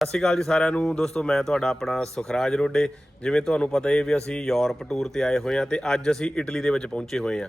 ਸਤਿ ਸ਼੍ਰੀ ਅਕਾਲ ਜੀ ਸਾਰਿਆਂ ਨੂੰ। ਦੋਸਤੋ, ਮੈਂ ਤੁਹਾਡਾ ਆਪਣਾ ਸੁਖਰਾਜ ਰੋਡੇ। ਜਿਵੇਂ ਤੁਹਾਨੂੰ ਪਤਾ ਹੈ ਵੀ ਅਸੀਂ ਯੂਰਪ ਟੂਰ ਤੇ ਆਏ ਹੋਏ ਹਾਂ ਤੇ ਅੱਜ ਅਸੀਂ ਇਟਲੀ ਦੇ ਵਿੱਚ ਪਹੁੰਚੇ ਹੋਏ ਹਾਂ।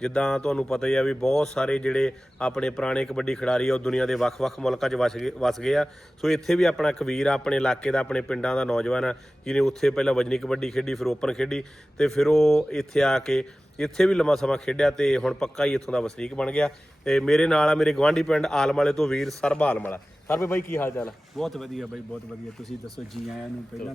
ਜਿੱਦਾਂ ਤੁਹਾਨੂੰ ਪਤਾ ਹੀ ਆ ਵੀ ਬਹੁਤ ਸਾਰੇ ਜਿਹੜੇ ਆਪਣੇ ਪੁਰਾਣੇ ਕਬੱਡੀ ਖਿਡਾਰੀ ਆ, ਉਹ ਦੁਨੀਆ ਦੇ ਵੱਖ-ਵੱਖ ਮੁਲਕਾਂ 'ਚ ਵਸ ਗਏ ਵਸ ਗਏ ਆ। ਸੋ ਇੱਥੇ ਵੀ ਆਪਣਾ ਕਬੀਰ ਆ, ਆਪਣੇ ਇਲਾਕੇ ਦਾ, ਆਪਣੇ ਪਿੰਡਾਂ ਦਾ ਨੌਜਵਾਨ ਆ, ਜਿਹਨੇ ਉੱਥੇ ਪਹਿਲਾਂ ਵਜਨੀ ਕਬੱਡੀ ਖੇਡੀ, ਫਿਰ ਓਪਨ ਖੇਡੀ ਤੇ ਫਿਰ ਉਹ ਇੱਥੇ ਆ ਕੇ ਇੱਥੇ ਵੀ ਲੰਮਾ ਸਮਾਂ ਖੇਡਿਆ ਤੇ ਹੁਣ ਪੱਕਾ ਹੀ ਇੱਥੋਂ ਦਾ ਵਸਨੀਕ ਬਣ ਗਿਆ। ਤੇ ਮੇਰੇ ਨਾਲ ਆ, ਮੇਰੇ ਗਵਾਂਢੀ ਪਿੰਡ ਆਲਮ ਵਾਲੇ ਤੋਂ ਵੀਰ ਸਰਬ ਆਲਮ ਸਰਬੇ ਬਾਈ ਕੀ ਹਾਲ ਚਾਲ ਆ ਬਹੁਤ ਵਧੀਆ ਬਾਈ ਬਹੁਤ ਵਧੀਆ। ਤੁਸੀਂ ਦੱਸੋ ਜੀ ਆਇਆਂ ਨੂੰ ਪਹਿਲਾਂ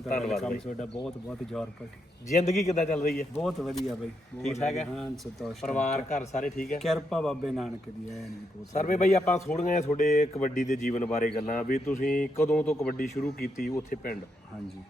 ਤਾਂ ਧੰਨਵਾਦ ਕੰਮ ਤੁਹਾਡਾ ਬਹੁਤ ਬਹੁਤ ਯੂਰਪ ਜ਼ਿੰਦਗੀ ਕਿੱਦਾਂ ਚੱਲ ਰਹੀ ਹੈ? ਬਹੁਤ ਵਧੀਆ ਬਾਈ ਬਹੁਤ ਠੀਕ ਠਾਕ ਹੈ? ਹਾਂ ਸੰਤੋਸ਼ ਪਰਿਵਾਰ ਘਰ ਸਾਰੇ ਠੀਕ ਹੈ? ਕਿਰਪਾ ਬਾਬੇ ਨਾਨਕ ਦੀ ਐ ਨਹੀਂ ਬਹੁਤ ਸਰਵੇ ਬਾਈ ਆਪਾਂ ਥੋੜੀਆਂ ਤੁਹਾਡੇ ਕਬੱਡੀ ਦੇ ਜੀਵਨ ਬਾਰੇ ਗੱਲਾਂ ਵੀ ਤੁਸੀਂ ਕਦੋਂ ਤੋਂ ਕਬੱਡੀ ਸ਼ੁਰੂ ਕੀਤੀ ਉੱਥੇ ਪਿੰਡ? ਹਾਂਜੀ।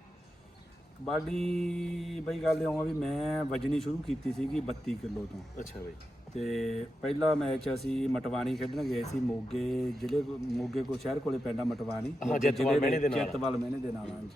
ਕਬੱਡੀ ਬਈ ਗੱਲ ਇਉਂ ਆ ਵੀ ਮੈਂ ਵਜਨੀ ਸ਼ੁਰੂ ਕੀਤੀ ਸੀਗੀ 32 ਕਿਲੋ ਤੋਂ। ਅੱਛਾ ਬਾਈ। ਤੇ ਪਹਿਲਾ ਮੈਚ ਅਸੀਂ ਮਟਵਾਣੀ ਖੇਡਣ ਗਏ ਸੀ ਮੋਗੇ ਜ਼ਿਲ੍ਹੇ ਮੋਗੇ ਕੋ ਸ਼ਹਿਰ ਕੋਲੇ ਪੈਂਦਾ ਮਟਵਾਣੀ। ਜੈਤਵਾਲ ਮਹਿਣੇ ਦੇ ਨਾਲ। ਜੈਤਵਾਲ ਮਹਿਣੇ ਦੇ ਨਾਲ ਹਾਂਜੀ।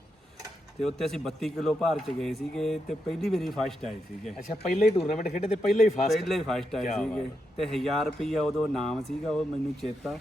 ਤੇ ਉੱਥੇ ਅਸੀਂ 32 ਕਿਲੋ ਭਾਰ ਚ ਗਏ ਸੀਗੇ ਤੇ ਪਹਿਲੀ ਵਾਰੀ ਫਸਟ ਆਏ ਸੀਗੇ। ਅੱਛਾ ਪਹਿਲੇ ਹੀ ਟੂਰਨਾਮੈਂਟ ਖੇਡੇ ਤੇ ਪਹਿਲੇ ਹੀ ਫਾਸਟ ਪਹਿਲੇ ਹੀ ਫਸਟ ਆਏ ਸੀਗੇ। ਤੇ 1000 ਰੁਪਈਆ ਉਦੋਂ ਨਾਮ ਸੀਗਾ ਉਹ ਮੈਨੂੰ ਚੇਤਾ।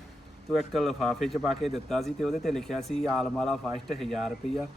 ਤੇ ਇੱਕ ਲਫਾਫੇ ਚ ਪਾ ਕੇ ਦਿੱਤਾ ਸੀ ਤੇ ਉਹਦੇ ਤੇ ਲਿਖਿਆ ਸੀ ਆਲਮ ਵਾਲਾ ਫਸਟ 1000 ਰੁਪਈਆ।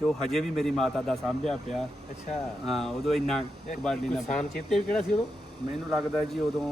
ਤੇ ਉਹ ਹਜੇ ਵੀ ਮੇਰੀ ਮਾਤਾ ਦਾ ਸਾਂਭਿਆ ਪਿਆ। ਅੱਛਾ। ਹਾਂ ਉਦੋਂ ਇੰਨਾ ਕਬੱਡੀ ਨਾਲ ਕਿਸਾਨ ਚੇਤੇ ਵੀ ਕਿਹੜਾ ਸੀ ਉਦੋਂ? ਮੈਨੂੰ ਲੱਗਦਾ ਜੀ ਉਦੋਂ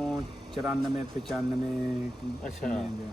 94 95 ਅੱਛਾ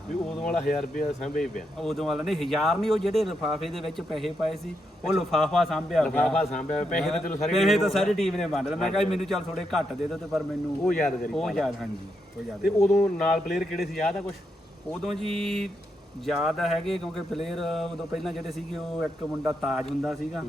ਵੀ ਉਦੋਂ ਵਾਲਾ 1000 ਰੁਪਏ ਸਾਂਭੇ ਪਿਆ। ਉਦੋਂ ਵਾਲਾ ਨਹੀਂ 1000 ਨਹੀਂ ਉਹ ਜਿਹੜੇ ਲਫਾਫੇ ਦੇ ਵਿੱਚ ਪੈਸੇ ਪਾਏ ਸੀ ਉਹ ਲਫਾਫਾ ਸਾਂਭਿਆ ਪਿਆ। ਲਫਾਫਾ ਸਾਂਭਿਆ ਪੈਸੇ ਤੇ ਚਲੋ ਸਾਰੇ ਪੈਸੇ ਤਾਂ ਸਾਰੀ ਟੀਮ ਨੇ ਮੰਨ ਲਿਆ। ਮੈਂ ਕਿਹਾ ਮੈਨੂੰ ਚੱਲ ਥੋੜੇ ਘੱਟ ਦੇ ਦਿਓ ਤੇ ਪਰ ਮੈਨੂੰ ਉਹ ਯਾਦ ਕਰੀ। ਉਹ ਯਾਦ ਹਾਂਜੀ ਉਹ ਯਾਦ ਤੇ ਉਦੋਂ ਨਾਲ ਪਲੇਅਰ ਕਿਹੜੇ ਸੀ? ਯਾਦ ਆ ਕੁਛ? ਉਦੋਂ ਜੀ ਯਾਦ ਹੈਗੇ ਕਿਉਂਕਿ ਪਲੇਅਰ ਉਦੋਂ ਪਹਿਲਾਂ ਜਿਹੜੇ ਸੀਗੇ ਉਹ ਇੱਕ ਮੁੰਡਾ ਤਾਜ ਹੁੰਦਾ ਸੀਗਾ।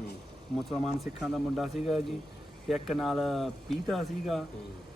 ਮੁਸਲਮਾਨ ਸਿੱਖਾਂ ਦਾ ਮੁੰਡਾ ਸੀਗਾ ਜੀ ਤੇ ਇੱਕ ਨਾਲ ਪੀਤਾ ਸੀਗਾ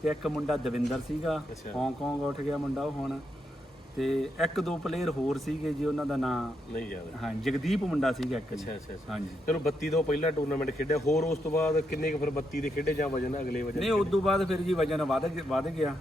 ਤੇ ਇੱਕ ਮੁੰਡਾ ਦਵਿੰਦਰ ਸੀਗਾ। ਹਾਂਗਕਾਂਗ ਉੱਠ ਗਿਆ ਮੁੰਡਾ ਉਹ ਹੁਣ। ਤੇ ਇੱਕ ਦੋ ਪਲੇਅਰ ਹੋਰ ਸੀਗੇ ਜੀ ਉਹਨਾਂ ਦਾ ਨਾਂ ਨਹੀਂ ਯਾਦ ਹਾਂ ਜਗਦੀਪ ਮੁੰਡਾ ਸੀਗਾ ਇੱਕ ਅੱਛਾ ਅੱਛਾ। ਹਾਂਜੀ। ਚਲੋ 32 ਤੋਂ ਪਹਿਲਾ ਟੂਰਨਾਮੈਂਟ ਖੇਡਿਆ ਹੋਰ ਉਸ ਤੋਂ ਬਾਅਦ ਕਿੰਨੇ ਕੁ ਫਿਰ 32 ਦੇ ਖੇਡੇ ਜਾਂ ਵਜਨ ਅਗਲੇ ਵਜਨ ਨਹੀਂ ਉਸ ਤੋਂ ਬਾਅਦ ਫਿਰ ਜੀ ਵਜਨ ਵਧ ਗਿਆ- ਵਧ ਗਿਆ।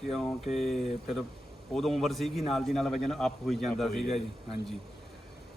ਕਿਉਂਕਿ ਫਿਰ ਉਦੋਂ ਉਮਰ ਸੀਗੀ ਨਾਲ ਦੀ ਨਾਲ ਵਜਨ ਅਪ ਹੋਈ ਜਾਂਦਾ ਸੀਗਾ ਜੀ ਹਾਂਜੀ।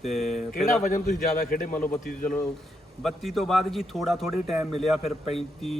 ਤੇ ਕਿਹੜਾ ਵਜਨ ਤੁਸੀਂ ਜ਼ਿਆਦਾ ਖੇਡੇ? ਮੰਨ ਲਓ 32 ਤੋਂ ਚਲੋ 32 ਤੋਂ ਬਾਅਦ ਜੀ ਥੋੜਾ ਥੋੜੀ ਟਾਈਮ ਮਿਲਿਆ ਫਿਰ 35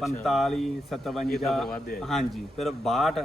45 57 ਏਦਾਂ ਫਿਰ ਵੱਧਦੇ ਆ ਜੀ। ਹਾਂਜੀ ਫਿਰ 62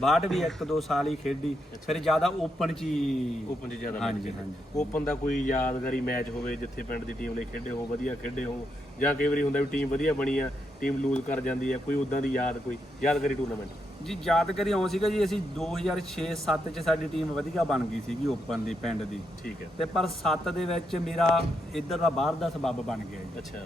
62 ਵੀ ਇੱਕ ਦੋ ਸਾਲ ਹੀ ਖੇਡੀ ਫਿਰ ਜ਼ਿਆਦਾ ਓਪਨ ਚ ਹੀ ਓਪਨ 'ਚ ਜ਼ਿਆਦਾ ਹਾਂਜੀ ਹਾਂਜੀ। ਓਪਨ ਦਾ ਕੋਈ ਯਾਦਗਾਰੀ ਮੈਚ ਹੋਵੇ ਜਿੱਥੇ ਪਿੰਡ ਦੀ ਟੀਮ ਲਈ ਖੇਡੇ ਹੋ ਵਧੀਆ ਖੇਡੇ ਹੋ ਜਾਂ ਕਈ ਵਾਰੀ ਹੁੰਦਾ ਵੀ ਟੀਮ ਵਧੀਆ ਬਣੀ ਆ ਟੀਮ ਲੂਜ਼ ਕਰ ਜਾਂਦੀ ਆ ਕੋਈ ਉਦਾਂ ਦੀ ਯਾਦ ਕੋਈ ਯਾਦਗਾਰੀ ਟੂਰਨਾਮੈਂਟ ਜੀ ਯਾਦਗਾਰੀ ਆਉਂ ਸੀਗਾ ਜੀ ਅਸੀਂ 2006-7 ਚ ਸਾਡੀ ਟੀਮ ਵਧੀਆ ਬਣ ਗਈ ਸੀਗੀ ਓਪਨ ਦੀ ਪਿੰਡ ਦੀ। ਠੀਕ ਹੈ। ਤੇ ਪਰ 7 ਦੇ ਵਿੱਚ ਮੇਰਾ ਇੱਧਰ ਦਾ ਬਾਹਰ ਦਾ ਸਬੱਬ ਬਣ ਗਿਆ ਜੀ। ਅੱਛਾ।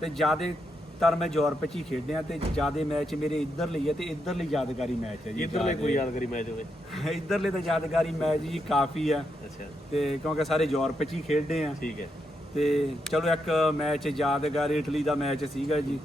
ਤੇ ਜਿਆਦੇ ਤਰ ਮੈਂ ਯੂਰਪ ਚ ਹੀ ਖੇਡਿਆ ਤੇ ਜਿਆਦੇ ਮੈਚ ਮੇਰੇ ਇੱਧਰ ਲਈ ਹੈ ਤੇ ਇੱਧਰ ਲਈ ਯਾਦਗਾਰੀ ਮੈਚ ਹੈ ਜੀ ਇਧਰਲੇ ਕੋਈ ਯਾਦਗਾਰੀ ਮੈਚ ਹੋਵੇ? ਇੱਧਰਲੇ ਤਾਂ ਯਾਦਗਾਰੀ ਮੈਚ ਜੀ ਕਾਫੀ ਆ। ਅੱਛਾ। ਤੇ ਕਿਉਂਕਿ ਸਾਰੇ ਯੂਰਪ ਚ ਹੀ ਖੇਡੇ ਆ। ਠੀਕ ਹੈ। ਤੇ ਚਲੋ ਇੱਕ ਮੈਚ ਯਾਦਗਾਰ ਇਟਲੀ ਦਾ ਮੈਚ ਸੀਗਾ ਜੀ।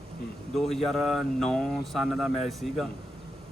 2009 ਸਨ ਦਾ ਮੈਚ ਸੀਗਾ।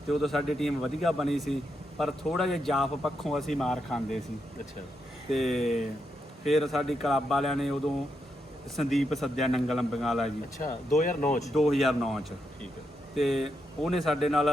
ਤੇ ਉਦੋਂ ਸਾਡੀ ਟੀਮ ਵਧੀਆ ਬਣੀ ਸੀ ਪਰ ਥੋੜਾ ਜਿਹਾ ਜਾਫ ਪੱਖੋਂ ਅਸੀਂ ਮਾਰ ਖਾਂਦੇ ਸੀ। ਅੱਛਾ। ਤੇ ਫਿਰ ਸਾਡੀ ਕਲੱਬ ਵਾਲਿਆਂ ਨੇ ਉਦੋਂ ਸੰਦੀਪ ਸੱਦਿਆ ਨੰਗਲ ਅੰਬੀਆਂ ਵਾਲਾ ਜੀ। ਅੱਛਾ 2009 ਚ। 2009 ਚ। ਠੀਕ ਹੈ। ਤੇ ਉਹਨੇ ਸਾਡੇ ਨਾਲ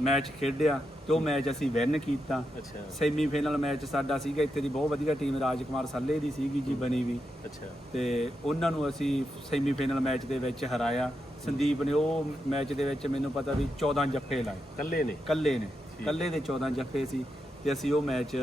ਮੈਚ ਖੇਡਿਆ ਤੇ ਉਹ ਮੈਚ ਅਸੀਂ ਵਿਨ ਕੀਤਾ। ਅੱਛਾ। ਸੈਮੀਫਾਈਨਲ ਮੈਚ ਸਾਡਾ ਸੀਗਾ ਇੱਥੇ ਦੀ ਬਹੁਤ ਵਧੀਆ ਟੀਮ ਰਾਜਕੁਮਾਰ ਸੱਲੇ ਦੀ ਸੀਗੀ ਜੀ ਬਣੀ ਵੀ। ਅੱਛਾ। ਤੇ ਉਹਨਾਂ ਨੂੰ ਅਸੀਂ ਸੈਮੀਫਾਈਨਲ ਮੈਚ ਦੇ ਵਿੱਚ ਹਰਾਇਆ। ਸੰਦੀਪ ਨੇ ਉਹ ਮੈਚ ਦੇ ਵਿੱਚ ਮੈਨੂੰ ਪਤਾ ਵੀ 14 ਜੱਫੇ ਲਾਏ। ਕੱਲੇ ਨੇ? ਕੱਲੇ ਨੇ। ਕੱਲੇ ਦੇ 14 ਜੱਫੇ ਸੀ ਤੇ ਅਸੀਂ ਉਹ ਮੈਚ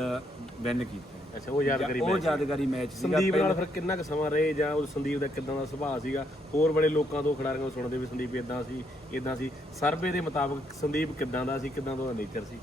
ਵਿਨ ਕੀਤਾ। ਅੱਛਾ ਉਹ ਯਾਦਗਾਰੀ ਉਹ ਮੈਚ ਯਾਦਗਾਰੀ ਮੈਚ ਸੀਗਾ ਸੰਦੀਪ ਨਾਲ ਫਿਰ ਕਿੰਨਾ ਕੁ ਸਮਾਂ ਰਹੇ ਜਾਂ ਉਹ ਸੰਦੀਪ ਦਾ ਕਿਦਾਂ ਦਾ ਸੁਭਾਅ ਸੀਗਾ? ਹੋਰ ਬੜੇ ਲੋਕਾਂ ਤੋਂ ਖਿਡਾਰੀਆਂ ਤੋਂ ਸੁਣਦੇ ਵੀ ਸੰਦੀਪ ਇਦਾਂ ਸੀ ਇਦਾਂ ਸੀ। ਸਰਵੇ ਦੇ ਮੁਤਾਬਕ ਸੰਦੀਪ ਕਿਦਾਂ ਦਾ ਸੀ ਕਿਦਾਂ ਦਾ ਉਹਦਾ ਨੇਚਰ ਸੀ?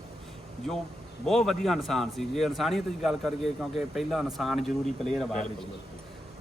ਜੋ ਬਹੁਤ ਵਧੀਆ ਇਨਸਾਨ ਸੀ। ਜੇ ਇਨਸਾਨੀਅਤ ਦੀ ਗੱਲ ਕਰੀਏ ਕਿਉਂਕਿ ਪਹਿਲਾ ਇਨਸਾਨ ਜ਼ਰੂਰੀ ਪਲੇਅਰ ਬਾਅਦ ਵਿੱਚ।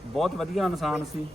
ਬਹੁਤ ਵਧੀਆ ਇਨਸਾਨ ਸੀ।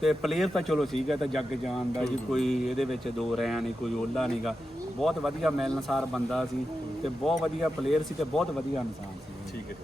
ਤੇ ਪਲੇਅਰ ਤਾਂ ਚਲੋ ਸੀਗਾ ਤਾਂ ਜੱਗ ਜਾਣਦਾ ਜੀ ਕੋਈ ਇਹਦੇ ਵਿੱਚ ਦੋ ਰਿਆਂ ਨਹੀਂ ਕੋਈ ਓਲਾ ਨਹੀਂਗਾ ਬਹੁਤ ਵਧੀਆ ਮਿਲਨਸਾਰ ਬੰਦਾ ਸੀ ਤੇ ਬਹੁਤ ਵਧੀਆ ਪਲੇਅਰ ਸੀ ਤੇ ਬਹੁਤ ਵਧੀਆ ਇਨਸਾਨ ਸੀ। ਠੀਕ ਹੈ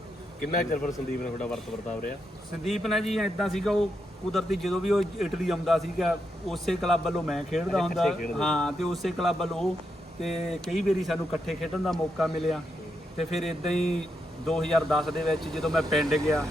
ਕਿੰਨਾ ਚਿਰ ਫਿਰ ਸੰਦੀਪ ਨਾਲ ਤੁਹਾਡਾ ਵਰਤ ਵਰਤਾਵ ਰਿਹਾ? ਸੰਦੀਪ ਨੇ ਜੀ ਇਦਾਂ ਸੀਗਾ ਉਹ ਕੁਦਰਤੀ ਜਦੋਂ ਵੀ ਉਹ ਇਟਲੀ ਆਉਂਦਾ ਸੀਗਾ ਉਸੇ ਕਲੱਬ ਵੱਲੋਂ ਮੈਂ ਖੇਡਦਾ ਹੁੰਦਾ। ਹਾਂ ਤੇ ਉਸੇ ਕਲੱਬ ਵੱਲੋਂ ਉਹ ਤੇ ਕਈ ਵਾਰੀ ਸਾਨੂੰ ਇਕੱਠੇ ਖੇਡਣ ਦਾ ਮੌਕਾ ਮਿਲਿਆ। ਤੇ ਫਿਰ ਇਦਾਂ ਹੀ 2010 ਦੇ ਵਿੱਚ ਜਦੋਂ ਮੈਂ ਪਿੰਡ ਗਿਆ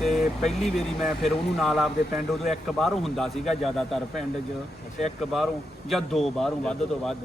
ਤੇ ਪਹਿਲੀ ਵਾਰੀ ਮੈਂ ਫਿਰ ਉਹਨੂੰ ਨਾਲ ਆਪਦੇ ਪਿੰਡ ਉਦੋਂ ਇੱਕ ਬਾਹਰੋਂ ਹੁੰਦਾ ਸੀਗਾ ਜ਼ਿਆਦਾਤਰ ਪਿੰਡ 'ਚ। ਇੱਕ ਬਾਹਰੋਂ ਜਾਂ ਦੋ ਬਾਹਰੋਂ ਵੱਧ ਤੋਂ ਵੱਧ।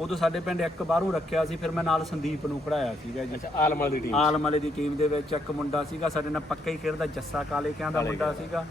ਉਦੋਂ ਸਾਡੇ ਪਿੰਡ ਇੱਕ ਬਾਹਰੋਂ ਰੱਖਿਆ ਸੀ ਫਿਰ ਮੈਂ ਨਾਲ ਸੰਦੀਪ ਨੂੰ ਖੜਾਇਆ ਸੀਗਾ ਜੀ। ਅੱਛਾ ਆਲਮਲ ਦੀ ਟੀਮ ਆਲਮ ਵਾਲੇ ਦੀ ਟੀਮ ਦੇ ਵਿੱਚ ਇੱਕ ਮੁੰਡਾ ਸੀਗਾ ਸਾਡੇ ਨਾਲ ਪੱਕਾ ਹੀ ਖੇਡਦਾ ਜੱਸਾ ਕਾਲੇ ਕਿਆਂ ਦਾ ਮੁੰਡਾ ਸੀਗਾ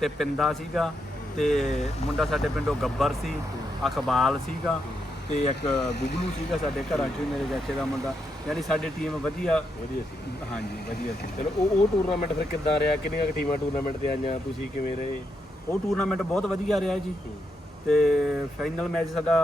ਤੇ ਪਿੰਦਾ ਸੀਗਾ ਤੇ ਮੁੰਡਾ ਸਾਡੇ ਪਿੰਡੋਂ ਗੱਬਰ ਸੀ ਅਕਬਾਲ ਸੀਗਾ। ਤੇ ਇੱਕ ਗੁਗਲੂ ਸੀਗਾ ਸਾਡੇ ਘਰਾਂ 'ਚ ਵੀ ਮੇਰੇ ਚਾਚੇ ਦਾ ਮੁੰਡਾ ਯਾਨੀ ਸਾਡੀ ਟੀਮ ਵਧੀਆ। ਵਧੀਆ ਸੀ। ਹਾਂਜੀ ਵਧੀਆ ਸੀ। ਚਲੋ ਉਹ ਉਹ ਟੂਰਨਾਮੈਂਟ ਫਿਰ ਕਿੱਦਾਂ ਰਿਹਾ? ਕਿੰਨੀਆਂ ਕੁ ਟੀਮਾਂ ਟੂਰਨਾਮੈਂਟ ਤੇ ਆਈਆਂ? ਤੁਸੀਂ ਕਿਵੇਂ ਰਹੇ? ਉਹ ਟੂਰਨਾਮੈਂਟ ਬਹੁਤ ਵਧੀਆ ਰਿਹਾ ਜੀ। ਤੇ ਫਾਈਨਲ ਮੈਚ ਸਾਡਾ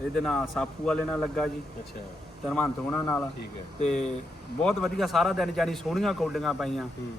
ਇਹਦੇ ਨਾਲ ਸਾਪੂ ਵਾਲੇ ਨਾਲ ਲੱਗਾ ਜੀ। ਅੱਛਾ। ਧਰਮੰਤ ਹੋਣਾ ਨਾਲ। ਠੀਕ ਹੈ। ਤੇ ਬਹੁਤ ਵਧੀਆ ਸਾਰਾ ਦਿਨ ਜਾਨੀ ਸੋਹਣੀਆਂ ਕੌਡੀਆਂ ਪਾਈਆਂ। ਹੂੰ।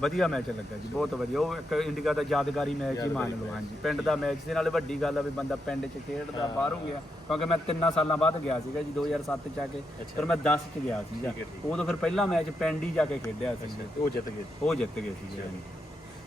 ਵਧੀਆ ਮੈਚ ਲੱਗਾ ਜੀ ਬਹੁਤ ਵਧੀਆ। ਉਹ ਇੱਕ ਇੰਡੀਆ ਦਾ ਯਾਦਗਾਰੀ ਮੈਚ ਹੀ ਮੰਨ ਲਓ ਹਾਂਜੀ। ਪਿੰਡ ਦਾ ਮੈਚ ਸੀ ਨਾਲੇ ਵੱਡੀ ਗੱਲ ਆ ਵੀ ਬੰਦਾ ਪਿੰਡ 'ਚ ਖੇਡਦਾ ਬਾਹਰੋਂ ਗਿਆ। ਕਿਉਂਕਿ ਮੈਂ ਤਿੰਨਾਂ ਸਾਲਾਂ ਬਾਅਦ ਗਿਆ ਸੀਗਾ ਜੀ 2007 ਚ ਆ ਕੇ। ਫਿਰ ਮੈਂ 10 ਚ ਗਿਆ ਸੀਗਾ। ਉਦੋਂ ਫਿਰ ਪਹਿਲਾ ਮੈਚ ਪਿੰਡ ਹੀ ਜਾ ਕੇ ਖੇਡਿਆ ਸੀ। ਉਹ ਜਿੱਤ ਗਏ। ਉਹ ਜਿੱਤ ਗਏ ਸੀਗੇ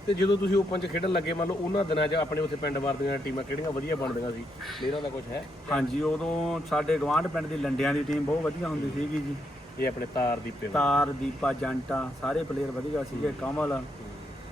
ਤੇ ਜਦੋਂ ਤੁਸੀਂ ਓਪਨ ਚ ਖੇਡਣ ਲੱਗੇ ਮੰਨ ਲਓ ਉਹਨਾਂ ਦਿਨਾਂ 'ਚ ਆਪਣੇ ਉੱਥੇ ਪਿੰਡ ਵਾਰ ਦੀਆਂ ਟੀਮਾਂ ਕਿਹੜੀਆਂ ਵਧੀਆ ਬਣਦੀਆਂ ਸੀ? ਪਲੇਅਰਾਂ ਦਾ ਕੁਝ ਹੈ। ਹਾਂਜੀ ਉਦੋਂ ਸਾਡੇ ਗਵਾਂਢ ਪਿੰਡ ਦੀ ਲੰਡਿਆਂ ਦੀ ਟੀਮ ਬਹੁਤ ਵਧੀਆ ਹੁੰਦੀ ਸੀਗੀ ਜੀ। ਇਹ ਆਪਣੇ ਤਾਰ ਦੀਪੇ ਤਾਰ ਦੀਪਾ ਜੰਟਾ ਸਾਰੇ ਪਲੇਅਰ ਵਧੀਆ ਸੀਗੇ ਕਮਲ।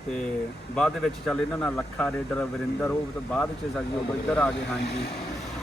ਤੇ ਬਾਅਦ ਦੇ ਵਿੱਚ ਚੱਲ ਇਹਨਾਂ ਨਾਲ ਲੱਖਾ ਰੇਡਰ ਵਰਿੰਦਰ ਉਹ ਤਾਂ ਬਾਅਦ ਚ ਸਾਡੀ ਉਹ ਇੱਧਰ ਆ ਗਏ ਹਾਂਜੀ।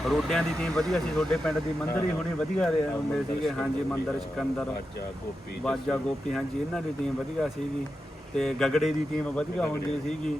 ਰੋਡਿਆਂ ਦੀ ਟੀਮ ਵਧੀਆ ਸੀ ਤੁਹਾਡੇ ਪਿੰਡ ਦੀ ਮੰਦਰ ਹੀ ਹੋਣੀ ਵਧੀਆ ਰਹੇ ਹੁੰਦੇ ਸੀਗੇ ਹਾਂਜੀ ਮੰਦਰ ਸਿਕੰਦਰ ਬਾਜਾ ਗੋਪੀ ਬਾਜਾ ਗੋਪੀ ਹਾਂਜੀ ਇਹਨਾਂ ਦੀ ਟੀਮ ਵਧੀਆ ਸੀਗੀ। ਤੇ ਗਗੜੇ ਦੀ ਟੀਮ ਵਧੀਆ ਹੁੰਦੀ ਸੀਗੀ।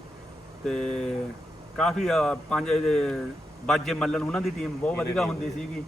ਤੇ ਕਾਫੀ ਪੰਜ ਇਹਦੇ ਬਾਜੇ ਮੱਲਨ ਉਹਨਾਂ ਦੀ ਟੀਮ ਬਹੁਤ ਵਧੀਆ ਹੁੰਦੀ ਸੀਗੀ।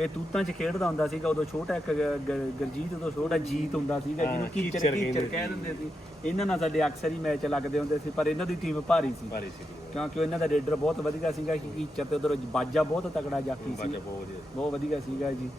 ਇਹ ਤੂਤਾਂ 'ਚ ਖੇਡਦਾ ਹੁੰਦਾ ਸੀਗਾ ਉਦੋਂ ਛੋਟਾ ਇੱਕ ਗ- ਗ- ਗੁਰਜੀਤ ਤੋਂ ਛੋਟਾ ਜੀਤ ਹੁੰਦਾ ਸੀਗਾ ਜਿਹਨੂੰ ਕੀਚਰ ਕੀਚਰ ਕੀਚਰ ਕਹਿ ਦਿੰਦੇ ਸੀ। ਇਹਨਾਂ ਨਾਲ ਸਾਡੇ ਅਕਸਰ ਹੀ ਮੈਚ ਲੱਗਦੇ ਹੁੰਦੇ ਸੀ ਪਰ ਇਹਨਾਂ ਦੀ ਟੀਮ ਭਾਰੀ ਸੀ। ਭਾਰੀ ਸੀ ਕਿਉਂਕਿ ਇਹਨਾਂ ਦਾ ਰੇਡਰ ਬਹੁਤ ਵਧੀਆ ਸੀਗਾ ਕਿ ਕੀਚਰ ਤੇ ਉਧਰ ਬਾਜਾ ਬਹੁਤ ਤਕੜਾ ਜਾਫੀ ਸੀ। ਬਾਜਾ ਬਹੁਤ ਵਧੀਆ ਬਹੁਤ ਵਧੀਆ ਸੀਗਾ ਜੀ।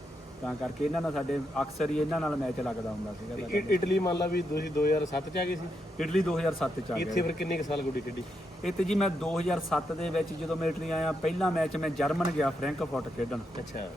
ਤਾਂ ਕਰਕੇ ਇਹਨਾਂ ਨਾਲ ਸਾਡੇ ਅਕਸਰ ਹੀ ਇਹਨਾਂ ਨਾਲ ਮੈਚ ਲੱਗਦਾ ਹੁੰਦਾ ਸੀਗਾ। ਇ- ਇਟਲੀ ਮੰਨ ਲਾ ਵੀ ਤੁਸੀਂ 2007 ਚ ਆ ਗਏ ਸੀ? ਇਟਲੀ 2007 ਚ ਆ ਗਿਆ ਇੱਥੇ ਫਿਰ ਕਿੰਨੇ ਕੁ ਸਾਲ ਗੁੱਡੀ ਖੇਡੀ? ਇੱਥੇ ਜੀ ਮੈਂ 2007 ਦੇ ਵਿੱਚ ਜਦੋਂ ਮੈਂ ਇਟਲੀ ਆਇਆ ਪਹਿਲਾ ਮੈਚ ਮੈਂ ਜਰਮਨ ਗਿਆ ਫ੍ਰੈਂਕਫਰਟ ਖੇਡਣ। ਅੱਛਾ।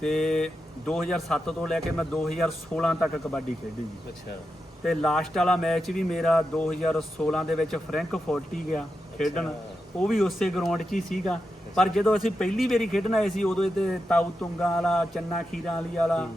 ਤੇ 2007 ਤੋਂ ਲੈ ਕੇ ਮੈਂ 2016 ਤੱਕ ਕਬੱਡੀ ਖੇਡੀ ਜੀ। ਅੱਛਾ। ਤੇ ਲਾਸਟ ਵਾਲਾ ਮੈਚ ਵੀ ਮੇਰਾ 2016 ਦੇ ਵਿੱਚ ਫ੍ਰੈਂਕਫਰਟ ਹੀ ਗਿਆ ਖੇਡਣ। ਉਹ ਵੀ ਉਸੇ ਗਰਾਊਂਡ 'ਚ ਹੀ ਸੀਗਾ। ਪਰ ਜਦੋਂ ਅਸੀਂ ਪਹਿਲੀ ਵਾਰੀ ਖੇਡਣ ਆਏ ਸੀ ਉਦੋਂ ਇਹ ਤਾਊ ਤੁੰਗਾ ਵਾਲਾ ਚੰਨਾ ਖੀਰਾਂ ਵਾਲੀ ਵਾਲਾ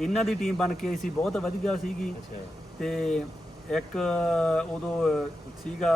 ਇਹਨਾਂ ਦੀ ਟੀਮ ਬਣ ਕੇ ਆਈ ਸੀ ਬਹੁਤ ਵਧੀਆ ਸੀਗੀ। ਅੱਛਾ। ਤੇ ਇੱਕ ਉਦੋਂ ਸੀਗਾ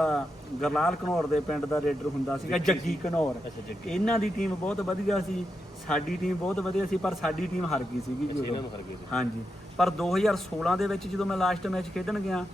ਗਰਲਾਲ ਘਨੌਰ ਦੇ ਪਿੰਡ ਦਾ ਰੇਡਰ ਹੁੰਦਾ ਸੀਗਾ ਜੱਗੀ ਘਨੌਰ। ਇਹਨਾਂ ਦੀ ਟੀਮ ਬਹੁਤ ਵਧੀਆ ਸੀ ਸਾਡੀ ਟੀਮ ਬਹੁਤ ਵਧੀਆ ਸੀ ਪਰ ਸਾਡੀ ਟੀਮ ਹਾਰ ਗਈ ਸੀਗੀ ਜੀ ਉਦੋਂ। ਹਾਂਜੀ। ਪਰ 2016 ਦੇ ਵਿੱਚ ਜਦੋਂ ਮੈਂ ਲਾਸਟ ਮੈਚ ਖੇਡਣ ਗਿਆ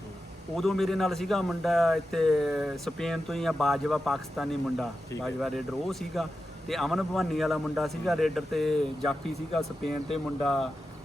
ਉਦੋਂ ਮੇਰੇ ਨਾਲ ਸੀਗਾ ਮੁੰਡਾ ਇੱਥੇ ਸਪੇਨ ਤੋਂ ਹੀ ਆ ਬਾਜਵਾ ਪਾਕਿਸਤਾਨੀ ਮੁੰਡਾ ਬਾਜਵਾ ਰੇਡਰ ਉਹ ਸੀਗਾ। ਤੇ ਅਮਨ ਭਵਾਨੀ ਵਾਲਾ ਮੁੰਡਾ ਸੀਗਾ ਰੇਡਰ ਤੇ ਜਾਫੀ ਸੀਗਾ ਸਪੇਨ ਤੇ ਮੁੰਡਾ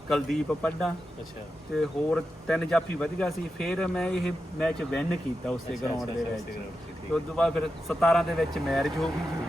ਕੁਲਦੀਪ ਪੱਡਾ। ਅੱਛਾ। ਤੇ ਹੋਰ ਤਿੰਨ ਜਾਫੀ ਵਧੀਆ ਸੀ। ਫਿਰ ਮੈਂ ਇਹ ਮੈਚ ਵਿਨ ਕੀਤਾ ਉਸੇ ਗਰਾਊਂਡ ਦੇ ਵਿੱਚ। ਤੇ ਉਸ ਤੋਂ ਬਾਅਦ ਫਿਰ 17 ਦੇ ਵਿੱਚ ਮੈਰਿਜ ਹੋ ਗਈ ਜੀ।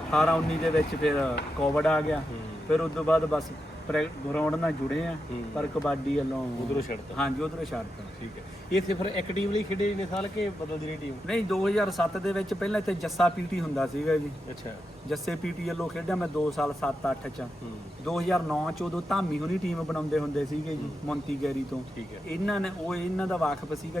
18 19 ਦੇ ਵਿੱਚ ਫਿਰ ਕੋਵਿਡ ਆ ਗਿਆ। ਫਿਰ ਉਸ ਤੋਂ ਬਾਅਦ ਬਸ ਗਰਾਊਂਡ ਨਾਲ ਜੁੜੇ ਆ ਪਰ ਕਬੱਡੀ ਵੱਲੋਂ ਉਧਰੋਂ ਛੱਡਤਾ ਹਾਂਜੀ ਉਧਰੋਂ ਛੱਡਤਾ ਠੀਕ ਹੈ। ਇੱਥੇ ਫਿਰ ਇੱਕ ਟੀਮ ਲਈ ਖੇਡੇ ਨੇ ਸਾਲ ਕਿ ਬਦਲਦੀ ਰਹੀ ਟੀਮ? ਨਹੀਂ 2007 ਦੇ ਵਿੱਚ ਪਹਿਲਾਂ ਇੱਥੇ ਜੱਸਾ ਪੀਟੀ ਹੁੰਦਾ ਸੀਗਾ ਜੀ। ਅੱਛਾ। ਜੱਸੇ ਪੀਟੀ ਵੱਲੋਂ ਖੇਡਿਆ ਮੈਂ 2 ਸਾਲ 7 8 ਚ। ਹੂੰ। 2009 ਚ ਉਦੋਂ ਧਾਮੀ ਹੋਣੀ ਟੀਮ ਬਣਾਉਂਦੇ ਹੁੰਦੇ ਸੀਗੇ ਜੀ ਮੌਂਤੀ ਗੈਰੀ ਤੋਂ। ਠੀਕ ਹੈ। ਇਹਨਾਂ ਨੇ ਉਹ ਇਹਨਾਂ ਦਾ ਵਾਕਫ ਸੀਗਾ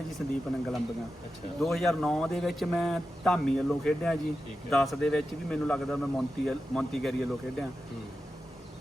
ਜੀ ਸੰਦੀਪ ਨੰਗਲੰਬੀਆਂ। ਅੱਛਾ। 2009 ਦੇ ਵਿੱਚ ਮੈਂ ਧਾਮੀ ਵੱਲੋਂ ਖੇਡਿਆ ਜੀ। ਠੀਕ 10 ਦੇ ਵਿੱਚ ਵੀ ਮੈਨੂੰ ਲੱਗਦਾ ਮੈਂ ਮੌਂਤੀ ਮੌਂਤੀ ਗੈਰੀ ਵੱਲੋਂ ਖੇਡਿਆ।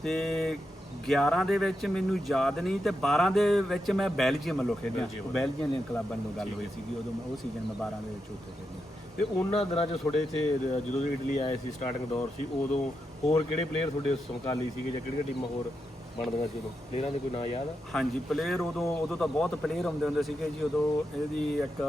ਤੇ 11 ਦੇ ਵਿੱਚ ਮੈਨੂੰ ਯਾਦ ਨਹੀਂ ਤੇ 12 ਦੇ ਵਿੱਚ ਮੈਂ ਬੈਲਜੀਅਮ ਵੱਲੋਂ ਖੇਡਿਆ। ਬੈਲਜੀਅਮ ਬੈਲਜੀਅਮ ਦੇ ਕਲੱਬਾਂ ਨੂੰ ਗੱਲ ਹੋਈ ਸੀਗੀ ਉਦੋਂ ਮੈਂ- ਉਹ ਸੀਜ਼ਨ ਮੈਂ 12 ਦੇ ਵਿੱਚ ਉੱਥੇ ਖੇਡਿਆ। ਤੇ ਉਹਨਾਂ ਦਿਨਾਂ 'ਚ ਤੁਹਾਡੇ ਇੱਥੇ ਜਦੋਂ ਦੀ ਇਟਲੀ ਆਏ ਸੀ ਸਟਾਰਟਿੰਗ ਦੌਰ ਸੀ ਉਦੋਂ ਹੋਰ ਕਿਹੜੇ ਪਲੇਅਰ ਤੁਹਾਡੇ ਸਮਕਾਲੀ ਸੀਗੇ ਜਾਂ ਕਿਹੜੀਆਂ ਟੀਮਾਂ ਹੋਰ ਬਣਦੀਆਂ ਸੀ ਉਦੋਂ? ਪਲੇਅਰਾਂ ਦੇ ਕੋਈ ਨਾਂ ਯਾਦ ਆ? ਹਾਂਜੀ ਪਲੇਅਰ ਉਦੋਂ ਉਦੋਂ ਤਾਂ ਬਹੁਤ ਪਲੇਅਰ ਹੁੰਦੇ ਹੁੰਦੇ ਸੀਗੇ ਜੀ ਉਦੋਂ ਇਹਦੀ ਇੱਕ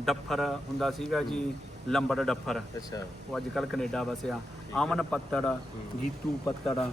ਡੱਫਰ ਹੁੰਦਾ ਸੀਗਾ ਜੀ ਲੰਬੜ ਡੱਫਰ। ਅੱਛਾ। ਉਹ ਅੱਜ ਕੱਲ ਕੈਨੇਡਾ ਵਸਿਆ ਆਮਨ ਪੱਤੜ ਗੀਤੂ ਪੱਤੜ।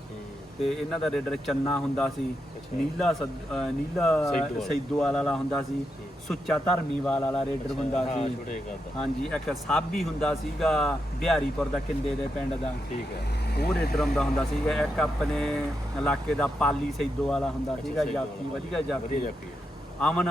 ਤੇ ਇਹਨਾਂ ਦਾ ਰੇਡਰ ਚੰਨਾ ਹੁੰਦਾ ਸੀ। ਨੀਲਾ ਸਦ- ਅਹ, ਨੀਲਾ ਸੈਦੋਵਾਲ। ਵਾਲਾ ਹੁੰਦਾ ਸੀ। ਸੁੱਚਾ ਧਰਮੀਵਾਲ ਵਾਲਾ ਰੇਡਰ ਹੁੰਦਾ ਸੀ। ਕਰਦਾ ਹਾਂਜੀ ਇੱਕ ਸਾਬੀ ਹੁੰਦਾ ਸੀਗਾ ਬਿਹਾਰੀਪੁਰ ਦਾ ਕਿੰਦੇ ਦੇ ਪਿੰਡ ਦਾ। ਠੀਕ ਹੈ। ਉਹ ਰੇਡਰ ਹੁੰਦਾ ਹੁੰਦਾ ਸੀਗਾ। ਇੱਕ ਆਪਣੇ ਇਲਾਕੇ ਦਾ ਪਾਲੀ ਸੈਦੋ ਵਾਲਾ ਹੁੰਦਾ ਸੀਗਾ ਵਾਲਾ। ਵਧੀਆ ਜਾਫੀ ਵਧੀਆ ਜਾਪੀ ਹੈ। ਅਮਨ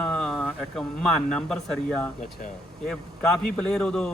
ਇੱਕ ਮਾਨ ਨੰਬਰ ਸਰੀਆ ਅੱਛਾ। ਇਹ ਕਾਫੀ ਪਲੇਅਰ ਉਦੋਂ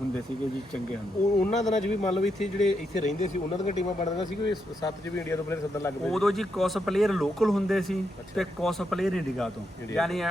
ਹੁੰਦੇ ਸੀਗੇ ਜੀ ਚੰਗੇ ਹੁੰਦੇ। ਉਹ ਉਹਨਾਂ ਦਿਨਾਂ 'ਚ ਵੀ ਮੰਨ ਲਓ ਇੱਥੇ ਜਿਹੜੇ ਇੱਥੇ ਰਹਿੰਦੇ ਸੀ ਉਹਨਾਂ ਦੀਆਂ ਟੀਮਾਂ ਬਣਦੀਆਂ ਸੀ ਕਿ ਸੱਤ 'ਚ ਵੀ ਇੰਡੀਆ ਤੋਂ ਪਲੇਅਰ ਸੱਦਣ ਲੱਗ ਪਏ? ਉਦੋਂ ਜੀ ਕੁਝ ਪਲੇਅਰ ਲੋਕਲ ਹੁੰਦੇ ਸੀ ਤੇ ਕੁਝ ਪਲੇਅਰ ਇੰਡੀਗਾ ਤੋਂ। ਇੰਡੀਆ ਯਾਨੀ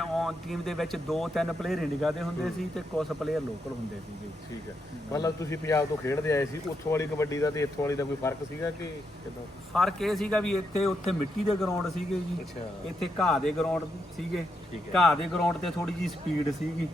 ਟੀਮ ਦੇ ਵਿੱਚ ਦੋ ਤਿੰਨ ਪਲੇਅਰ ਇੰਡੀਗਾ ਦੇ ਹੁੰਦੇ ਸੀ ਤੇ ਕੁਝ ਪਲੇਅਰ ਲੋਕਲ ਹੁੰਦੇ ਸੀਗੇ ਠੀਕ ਹੈ। ਮਤਲਬ ਤੁਸੀਂ ਪੰਜਾਬ ਤੋਂ ਖੇਡਦੇ ਆਏ ਸੀ ਉੱਥੋਂ ਵਾਲੀ ਕਬੱਡੀ ਦਾ ਤੇ ਇੱਥੋਂ ਵਾਲੀ ਦਾ ਕੋਈ ਫ਼ਰਕ ਸੀਗਾ ਕਿ ਕਿਦਾਂ? ਫ਼ਰਕ ਇਹ ਸੀਗਾ ਵੀ ਇੱਥੇ ਉੱਥੇ ਮਿੱਟੀ ਦੇ ਗਰਾਊਂਡ ਸੀਗੇ ਜੀ। ਅੱਛਾ। ਇੱਥੇ ਘਾਹ ਦੇ ਗਰਾਊਂਡ ਸੀਗੇ। ਠੀਕ ਹੈ। ਘਾਹ ਦੇ ਗਰਾਊਂਡ ਤੇ ਥੋੜੀ ਜੀ ਸਪੀਡ ਸੀਗੀ।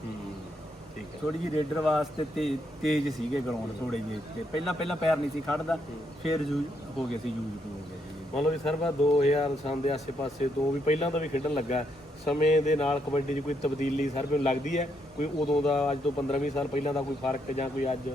ਠੀਕ ਹੈ। ਥੋੜੀ ਜੀ ਰੇਡਰ ਵਾਸਤੇ ਤੇ ਤੇਜ਼ ਸੀਗੇ ਗਰਾਊਂਡ ਥੋੜੇ ਜਿਹੇ ਤੇ ਪਹਿਲਾਂ ਪਹਿਲਾਂ ਪੈਰ ਨਹੀਂ ਸੀ ਖੜਦਾ ਫਿਰ ਯੂਜ਼ ਹੋ ਗਏ ਸੀ ਯੂਜ਼ ਹੋ ਗਏ ਸੀ ਮੰਨ ਲਓ ਵੀ ਸਰਵਾ 2000 ਸਾਲ ਦੇ ਆਸੇ-ਪਾਸੇ ਤੋਂ ਵੀ ਪਹਿਲਾਂ ਤੋਂ ਵੀ ਖੇਡਣ ਲੱਗਾ। ਸਮੇਂ ਦੇ ਨਾਲ ਕਬੱਡੀ 'ਚ ਕੋਈ ਤਬਦੀਲੀ ਸਰ ਨੂੰ ਲੱਗਦੀ ਹੈ? ਕੋਈ ਉਦੋਂ ਦਾ ਅੱਜ ਤੋਂ 15-20 ਸਾਲ ਪਹਿਲਾਂ ਦਾ ਕੋਈ ਫ਼ਰਕ ਜਾਂ ਕੋਈ ਅੱਜ?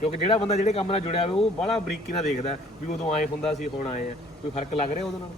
ਕਿਉਂਕਿ ਜਿਹੜਾ ਬੰਦਾ ਜਿਹੜੇ ਕੰਮ ਨਾਲ ਜੁੜਿਆ ਹੋਵੇ ਉਹ ਬੜਾ ਬਰੀਕੀ ਨਾਲ ਦੇਖਦਾ ਵੀ ਉਦੋਂ ਆਏ ਹੁੰਦਾ ਸੀ ਹੁਣ ਆਏ ਆ। ਕੋਈ ਫ਼ਰਕ ਲੱਗ ਰਿਹਾ ਉਹਦੇ ਨਾਲ?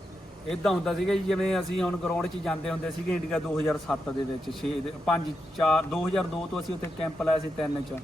ਇਦਾਂ ਹੁੰਦਾ ਸੀਗਾ ਜੀ ਜਿਵੇਂ ਅਸੀਂ ਹੁਣ ਗਰਾਊਂਡ 'ਚ ਜਾਂਦੇ ਹੁੰਦੇ ਸੀਗੇ ਇੰਡੀਆ 2007 ਦੇ ਵਿੱਚ 6 5 4 2002 ਤੋਂ ਅਸੀਂ ਉੱਥੇ ਕੈਂਪ ਲਾਇਆ ਸੀ ਤਿੰਨ 'ਚ।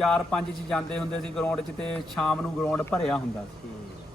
4 5 'ਚ ਜਾਂਦੇ ਹੁੰਦੇ ਸੀ ਗਰਾਊਂਡ 'ਚ ਤੇ ਸ਼ਾਮ ਨੂੰ ਗਰਾਊਂਡ ਭਰਿਆ ਹੁੰਦਾ ਸੀ।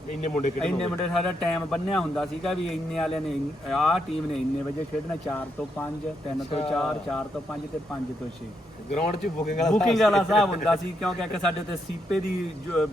ਇੰਨੇ ਮੁੰਡੇ ਕਿਹੜੇ ਇੰਨੇ ਮੁੰਡੇ ਸਾਡਾ ਟਾਈਮ ਬੰਨਿਆ ਹੁੰਦਾ ਸੀਗਾ ਵੀ ਇੰਨੇ ਵਾਲਿਆਂ ਨੇ ਆਹ ਟੀਮ ਨੇ ਇੰਨੇ ਵਜੇ ਖੇਡਣਾ 4 ਤੋਂ 5 3 ਤੋਂ 4 4 ਤੋਂ 5 ਤੇ 5 ਤੋਂ 6 ਗਰਾਊਂਡ 'ਚ ਬੁਕਿੰਗ ਵਾਲਾ ਬੁਕਿੰਗ ਵਾਲਾ ਹਿਸਾਬ ਹੁੰਦਾ ਸੀ ਕਿਉਂਕਿ ਇੱਕ ਸਾਡੇ ਉੱਤੇ ਸੀਪੇ ਦੀ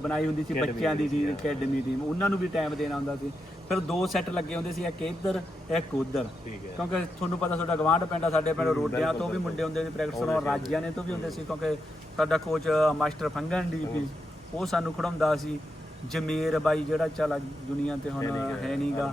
ਬਣਾਈ ਹੁੰਦੀ ਸੀ ਬੱਚਿਆਂ ਦੀ ਦੀ ਅਕੈਡਮੀ ਟੀਮ ਉਹਨਾਂ ਨੂੰ ਵੀ ਟਾਈਮ ਦੇਣਾ ਹੁੰਦਾ ਸੀ। ਫਿਰ ਦੋ ਸੈੱਟ ਲੱਗੇ ਹੁੰਦੇ ਸੀ ਇੱਕ ਇੱਧਰ ਇੱਕ ਉੱਧਰ। ਕਿਉਂਕਿ ਤੁਹਾਨੂੰ ਪਤਾ ਤੁਹਾਡਾ ਗਵਾਂਢ ਪਿੰਡ ਆ ਸਾਡੇ ਪਿੰਡ ਰੋਡਿਆਂ ਤੋਂ ਵੀ ਮੁੰਡੇ ਹੁੰਦੇ ਨੇ ਪ੍ਰੈਕਟਿਸ ਕਰਨ ਰਾਜਿਆਂ ਨੇ ਤੋਂ ਵੀ ਹੁੰਦੇ ਸੀ ਕਿਉਂਕਿ ਸਾਡਾ ਕੋਚ ਮਾਸਟਰ ਫੰਗਨ ਡੀਪੀ ਉਹ ਸਾਨੂੰ ਖੜਾਉਂਦਾ ਸੀ ਜਮੀਰ ਬਾਈ ਜਿਹੜਾ ਚੱਲ ਦੁਨੀਆ ਤੇ ਹੁਣ ਹੈ ਨਹੀਂਗਾ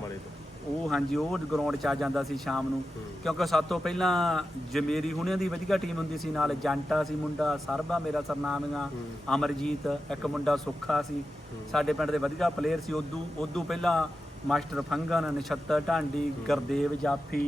ਉਹ ਹਾਂਜੀ ਉਹ ਗਰਾਊਂਡ 'ਚ ਆ ਜਾਂਦਾ ਸੀ ਸ਼ਾਮ ਨੂੰ। ਕਿਉਂਕਿ ਸਭ ਤੋਂ ਪਹਿਲਾਂ ਜਮੇਰੀ ਹੁਣਿਆਂ ਦੀ ਵਧੀਆ ਟੀਮ ਹੁੰਦੀ ਸੀ ਨਾਲ ਜੰਟਾ ਸੀ ਮੁੰਡਾ ਸਰਬਾ ਮੇਰਾ ਸਰਨਾਮੀਆਂ ਅਮਰਜੀਤ ਇੱਕ ਮੁੰਡਾ ਸੁੱਖਾ ਸੀ। ਸਾਡੇ ਪਿੰਡ ਦੇ ਵਧੀਆ ਪਲੇਅਰ ਸੀ ਉਦੋਂ ਉਦੋਂ ਪਹਿਲਾਂ ਮਾਸਟਰ ਫੰਗਨ ਨਛੱਤਰ ਢਾਂਡੀ ਗੁਰਦੇਵ ਜਾਫੀ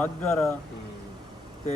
ਮੱਗਰ ਤੇ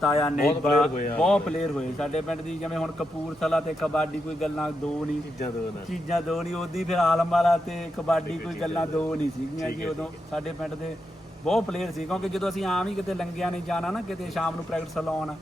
ਤਾਇਆ ਆ। ਬਹੁਤ ਪਲੇਅਰ ਹੋਏ। ਸਾਡੇ ਪਿੰਡ ਦੀ ਜਿਵੇਂ ਹੁਣ ਕਪੂਰਥਲਾ ਤੇ ਕਬੱਡੀ ਕੋਈ ਗੱਲਾਂ ਦੋ ਨਹੀਂ ਚੀਜ਼ਾਂ ਦੋ ਨਾ। ਚੀਜ਼ਾਂ ਦੋ ਨਹੀਂ ਉਹਦੀ ਫਿਰ ਆਲਮ ਵਾਲਾ ਤੇ ਕਬੱਡੀ ਕੋਈ ਗੱਲਾਂ ਦੋ ਨਹੀਂ ਸੀਗੀਆਂ ਜੀ ਉਦੋਂ। ਸਾਡੇ ਪਿੰਡ ਦੇ ਬਹੁਤ ਪਲੇਅਰ ਸੀ। ਕਿਉਂਕਿ ਜਦੋਂ ਅਸੀਂ ਆਮ ਹੀ ਕਿਤੇ ਲੰਗਿਆਂ ਨੇ ਜਾਣਾ ਨਾ ਕਿਤੇ ਸ਼ਾਮ ਨੂੰ ਪ੍ਰੈਕਟਿਸ ਲਾਉਣ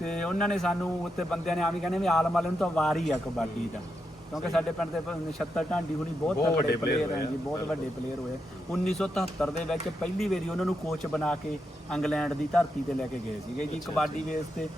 ਤੇ ਉਹਨਾਂ ਨੇ ਸਾਨੂੰ ਉੱਤੇ ਬੰਦਿਆਂ ਨੇ ਆਮ ਹੀ ਕਹਿੰਦੇ ਵੀ ਆਲਮ ਵਾਲੇ ਨੂੰ ਤਾਂ ਵਾਰ ਹੀ ਆ ਕਬੱਡੀ ਦਾ। ਕਿਉਂਕਿ ਸਾਡੇ ਪਿੰਡ ਦੇ 76 ਢਾਂਡੀ ਹੁਣੀ ਬਹੁਤ ਵੱਡੇ ਪਲੇਅਰ ਹੈ ਜੀ ਬਹੁਤ ਵੱਡੇ ਪਲੇਅਰ ਹੋਏ 1977 ਦੇ ਵਿੱਚ ਪਹਿਲੀ ਵਾਰੀ ਉਹਨਾਂ ਨੂੰ ਕੋਚ ਬਣਾ ਕੇ ਇੰਗਲੈਂਡ ਦੀ ਧਰਤੀ ਤੇ ਲੈ ਕੇ ਗਏ ਸੀਗੇ ਜੀ। ਕਬੱਡੀ ਬੇਸ ਤੇ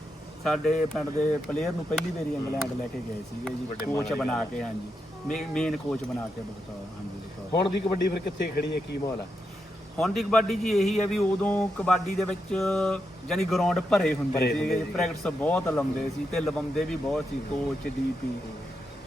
ਸਾਡੇ ਪਿੰਡ ਦੇ ਪਲੇਅਰ ਨੂੰ ਪਹਿਲੀ ਵਾਰੀ ਇੰਗਲੈਂਡ ਲੈ ਕੇ ਗਏ ਸੀਗੇ ਜੀ ਕੋਚ ਬਣਾ ਕੇ ਹਾਂਜੀ। ਮੇਨ ਕੋਚ ਬਣਾ ਕੇ ਬਖਤਾ ਹਾਂਜੀ ਹੁਣ ਦੀ ਕਬੱਡੀ ਫਿਰ ਕਿੱਥੇ ਖੜੀ ਹੈ? ਕੀ ਮਾਹੌਲ ਆ? ਹੁਣ ਦੀ ਕਬੱਡੀ ਜੀ ਇਹੀ ਹੈ ਵੀ ਉਦੋਂ ਕਬੱਡੀ ਦੇ ਵਿੱਚ ਯਾਨੀ ਗਰਾਊਂਡ ਭਰੇ ਹੁੰਦੇ ਸੀ ਪ੍ਰੈਕਟਿਸ ਬਹੁਤ ਲੰਬੇ ਸੀ ਤੇ ਲੰਬੇ ਵੀ ਬਹੁਤ ਸੀ। ਕੋਚ ਡੀਪੀ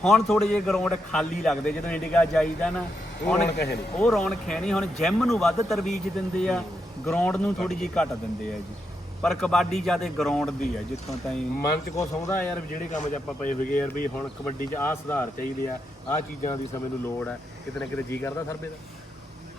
ਹੁਣ ਥੋੜੇ ਜਿਹੇ ਗਰਾਊਂਡ ਖਾਲੀ ਲੱਗਦੇ ਜਦੋਂ ਇੰਡੀਆ ਜਾਈਦਾ ਨਾ ਉਹ ਰੌਣਕ ਹੈ ਨਹੀਂ। ਉਹ ਰੌਣਕ ਹੈ ਨਹੀਂ। ਹੁਣ ਜਿਮ ਨੂੰ ਵੱਧ ਤਰਵੀਜ ਦਿੰਦੇ ਆ ਗਰਾਊਂਡ ਨੂੰ ਥੋੜੀ ਜਿਹੀ ਘੱਟ ਦਿੰਦੇ ਆ ਜੀ। ਪਰ ਕਬੱਡੀ ਜ਼ਿਆਦਾ ਗਰਾਊਂਡ ਦੀ ਹੈ ਜਿੱਥੋਂ ਤਾਈਂ ਮਨ ਚ ਕੋ ਸੌਂਦਾ ਯਾਰ ਵੀ ਜਿਹੜੇ ਕੰਮ 'ਚ ਆਪਾਂ ਪਏ ਯਾਰ ਵੀ ਹੁਣ ਕਬੱਡੀ 'ਚ ਆਹ ਸੁਧਾਰ ਚਾਹੀਦੇ ਆ ਆਹ ਚੀਜ਼ਾਂ ਦੀ ਸਮੇਂ ਨੂੰ ਲੋੜ ਹੈ ਕਿਤੇ ਨਾ ਕਿਤੇ ਜੀ ਕਰਦਾ ਸਰਬੇ ਦਾ।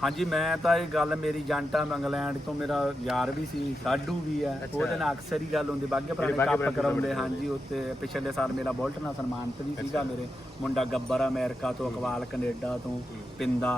ਹਾਂਜੀ ਮੈਂ ਤਾਂ ਇਹ ਗੱਲ ਮੇਰੀ ਜੰਟਾ ਇੰਗਲੈਂਡ ਤੋਂ ਮੇਰਾ ਯਾਰ ਵੀ ਸੀ ਸਾਡੂ ਵੀ ਆ ਉਹਦੇ ਨਾਲ ਅਕਸਰ ਹੀ ਗੱਲ ਹੁੰਦੀ ਬਾਗੇ ਪੁਰਾਣੇ ਕੱਪ ਕਰਾਉਂਦੇ ਹਾਂਜੀ ਉੱਤੇ ਪਿਛਲੇ ਸਾਲ ਮੇਰਾ ਬੋਲਟ ਨਾਲ ਸਨਮਾਨਿਤ ਵੀ ਸੀਗਾ ਮੇਰੇ ਮੁੰਡਾ ਗੱਬਰ ਅਮਰੀਕਾ ਤੋਂ ਅਕਵਾਲ ਕੈਨੇਡਾ ਤੋਂ ਪਿੰਦਾ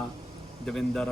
ਦਵਿੰਦਰ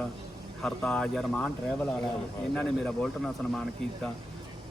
ਹਰਤਾਜ ਅਰਮਾਨ ਟਰੈਵਲ ਵਾਲਾ ਇਹਨਾਂ ਨੇ ਮੇਰਾ ਬੋਲਟ ਨਾਲ ਸਨਮਾਨ ਕੀਤਾ।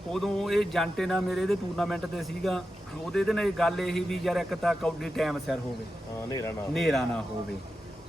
ਉਦੋਂ ਇਹ ਜੰਟੇ ਨਾਲ ਮੇਰੇ ਇਹਦੇ ਟੂਰਨਾਮੈਂਟ ਤੇ ਸੀਗਾ ਉਹਦੇ ਇਹਦੇ ਨਾਲ ਇਹ ਗੱਲ ਇਹੀ ਵੀ ਯਾਰ ਇੱਕ ਤਾਂ ਕੌਡੀ ਟਾਈਮ ਸਿਰ ਹੋਵੇ। ਹਾਂ ਹਨੇਰਾ ਨਾ ਹਨੇਰਾ ਨਾ ਹੋਵੇ।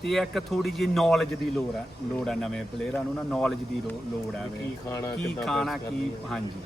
ਤੇ ਇੱਕ ਥੋੜੀ ਜਿਹੀ ਨੌਲੇਜ ਦੀ ਲੋੜ ਆ ਲੋੜ ਆ ਨਵੇਂ ਪਲੇਅਰਾਂ ਨੂੰ ਨਾ ਨੌਲੇਜ ਦੀ ਲੋ- ਲੋੜ ਆ ਕੀ ਖਾਣਾ ਕੀ ਕਿੱਦਾਂ ਖਾਣਾ ਕੀ ਹਾਂਜੀ।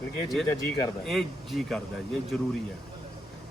ਕਿਉਂਕਿ ਇਹ ਚੀਜ਼ਾਂ ਜੀ ਕਰਦਾ? ਇਹ ਜੀ ਕਰਦਾ ਜੀ ਇਹ ਜ਼ਰੂਰੀ ਆ।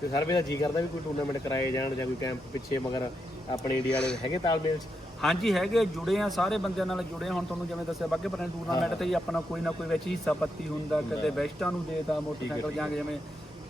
ਤੇ ਸਰਬੇ ਦਾ ਜੀ ਕਰਦਾ ਵੀ ਕੋਈ ਟੂਰਨਾਮੈਂਟ ਕਰਾਏ ਜਾਣ ਜਾਂ ਕੋਈ ਕੈਂਪ ਪਿੱਛੇ ਮਗਰ ਆਪਣੇ ਇੰਡੀਆ ਵਾਲੇ ਹੈਗੇ ਤਾਲਮੇਲ 'ਚ? ਹਾਂਜੀ ਹੈਗੇ ਜੁੜੇ ਆ ਸਾਰੇ ਬੰਦਿਆਂ ਨਾਲ ਜੁੜੇ ਆ। ਹੁਣ ਤੁਹਾਨੂੰ ਜਿਵੇਂ ਦੱਸਿਆ ਬਾਗੇ ਪਰਾਂ ਟੂਰਨਾਮੈਂਟ ਤੇ ਹੀ ਆਪਣਾ ਕੋਈ ਨਾ ਕੋਈ ਵਿੱਚ ਹਿੱਸਾ ਪੱਤੀ ਹੁੰਦਾ ਕਦੇ ਵੈਸਟਾਂ ਨੂੰ ਦੇਤਾ ਮੋਟਰਸਾਈਕਲ ਜਾਂ ਜਿਵੇਂ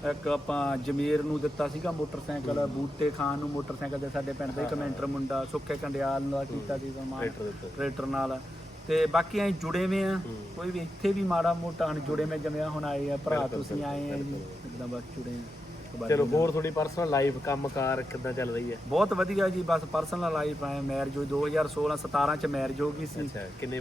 ਇੱਕ ਆਪਾਂ ਜਮੀਰ ਨੂੰ ਦਿੱਤਾ ਸੀਗਾ ਮੋਟਰਸਾਈਕਲ ਬੂਟੇ ਖਾਨ ਨੂੰ ਮੋਟਰਸਾਈਕਲ ਦੇ ਸਾਡੇ ਪਿੰਡ ਦਾ ਹੀ ਕਮੈਂਟਰ ਮੁੰਡਾ ਸੁੱਕੇ ਕੰਡਿਆਲ ਨਾਲ ਕੀਤਾ ਸੀ ਸਨਮਾਨ ਟਰੈਕਟਰ ਦੇ ਨਾਲ। ਤੇ ਬਾਕੀ ਐ ਜੁੜੇ ਵੇ ਆ ਕੋਈ ਵੀ ਇੱਥੇ ਵੀ ਮਾੜਾ ਮੋਟਾ ਹਣ ਜੁੜੇ ਮੈਂ ਜਮਿਆ ਹੁਣ ਆਏ ਆ ਭਰਾ ਤੁਸੀਂ ਆਏ ਆ ਜੀ। ਇਦਾਂ ਬਸ ਜੁੜੇ ਆ। ਚਲੋ ਹੋਰ ਥੋੜੀ ਪਰਸਨਲ ਲਾਈਫ ਕੰਮਕਾਰ ਕਿੱਦਾਂ ਚੱਲ ਰਹੀ ਹੈ? ਬਹੁਤ ਵਧੀਆ ਜੀ ਬਸ ਪਰਸਨਲ ਲਾਈਫ ਐ ਮੈਰਿਜ ਹੋਈ 2016 17 ਚ ਮੈਰਿਜ ਹੋ ਗਈ ਸੀ। ਅੱਛਾ ਕਿੰਨੇ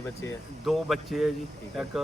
ਬੱਚੇ ਆ? ਦੋ ਬੱਚੇ ਆ ਜੀ ਇੱਕ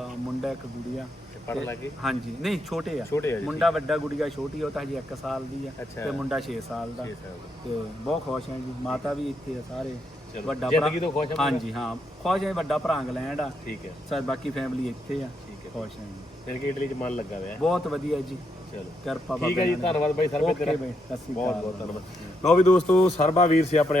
ਮੁੰਡਾ ਇੱਕ ਗੁੜੀਆ। ਪੜਨ ਲੱਗੇ ਹਾਂਜੀ ਨਹੀਂ ਛੋਟੇ ਆ। ਛੋਟੇ ਆ ਜੀ ਮੁੰਡਾ ਵੱਡਾ ਗੁੜੀਆ ਛੋਟੀ ਉਹ ਤਾਂ ਹਜੇ 1 ਸਾਲ ਦੀ ਆ ਅੱਛਾ। ਤੇ ਮੁੰਡਾ 6 ਸਾਲ ਦਾ। ਛੇ ਸਾਲ ਦਾ। ਤੇ ਬਹੁਤ ਖੁਸ਼ ਹਾਂ ਜੀ ਮਾਤਾ ਵੀ ਇੱਥੇ ਆ ਸਾਰੇ। ਚਲੋ, ਜ਼ਿੰਦਗੀ ਤੋਂ ਖੁਸ਼ ਆ ਪੂਰਾ? ਹਾਂਜੀ ਹਾਂ ਖੁਸ਼ ਹੈ ਵੱਡਾ ਭਰਾ ਇੰਗਲੈਂਡ ਆ। ਠੀਕ ਹੈ ਸਾਰੇ ਬਾਕੀ ਫੈਮਿਲੀ ਇੱਥੇ ਆ ਠੀਕ ਹੈ ਖੁਸ਼ ਹਾਂ ਜੀ। ਫਿਰ ਕਿ ਇਟਲੀ 'ਚ ਮਨ ਲੱਗਾ ਹੋਇਆ? ਹੈ। ਬਹੁਤ ਵਧੀਆ ਜੀ। ਚਲੋ। ਕਿਰਪਾ ਠੀਕ ਹੈ ਜੀ ਧੰਨਵਾਦ ਬਾਈ ਸਰਬੇ ਓਕੇ ਤੇਰਾ। ਬਈ ਸਤਿ ਸ਼੍ਰੀ ਬਹੁਤ ਬਹੁਤ ਧੰਨਵਾਦ। ਲਓ ਵੀ ਦੋਸਤੋ ਸਰਬਾ ਵੀਰ ਸੀ ਆਪਣੇ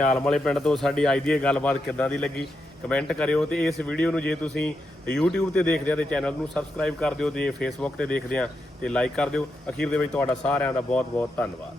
ਆਲਮ ਵਾਲੇ ਪਿੰਡ ਤੋਂ ਸਾਡੀ ਅੱਜ ਦੀ ਇਹ ਗੱਲਬਾਤ ਕਿੱਦਾਂ ਦੀ ਲੱਗੀ? ਕਮੈਂਟ ਕਰਿਓ ਤੇ ਇਸ ਵੀਡੀਓ ਨੂੰ ਜੇ ਤੁਸੀਂ YouTube ਤੇ ਦੇਖਦੇ ਆ ਤੇ ਚੈਨਲ ਨੂੰ ਸਬਸਕ੍ਰਾਈਬ ਕਰ ਦਿਓ ਤੇ Facebook ਤੇ ਦੇਖਦੇ ਆ ਤੇ ਲਾਈਕ ਕਰ ਦਿਓ। ਅਖੀਰ ਦੇ ਵਿੱਚ ਤੁਹਾਡਾ ਸਾਰਿਆਂ ਦਾ ਬਹੁਤ ਬਹੁਤ ਧੰਨਵਾਦ।